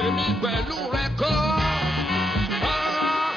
Èmi pẹ̀lú rẹ kọ́. Ah,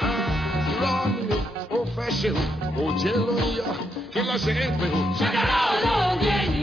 irọ́ ni ó fẹ́ ṣe o, òjé ló ń yọ, kí ló ṣe é pé o. Ṣàkàrà olóòjé ni.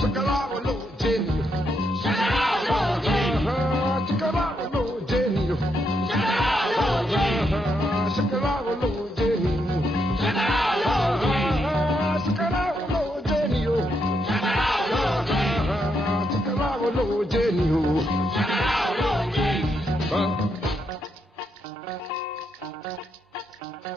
Ṣàkàrà olóòjé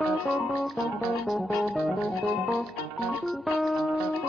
Thank you.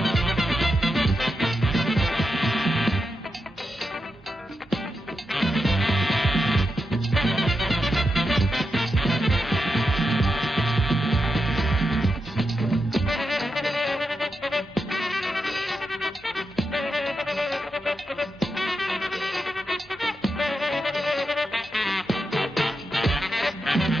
Thank you.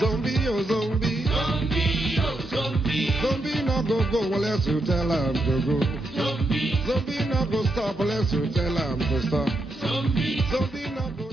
Zombie, oh, zombie. Zombie, oh, zombie. Zombie, no go go unless you tell him to go. Zombie. Zombie, no go stop unless you tell him to stop. Zombie. Zombie, no go.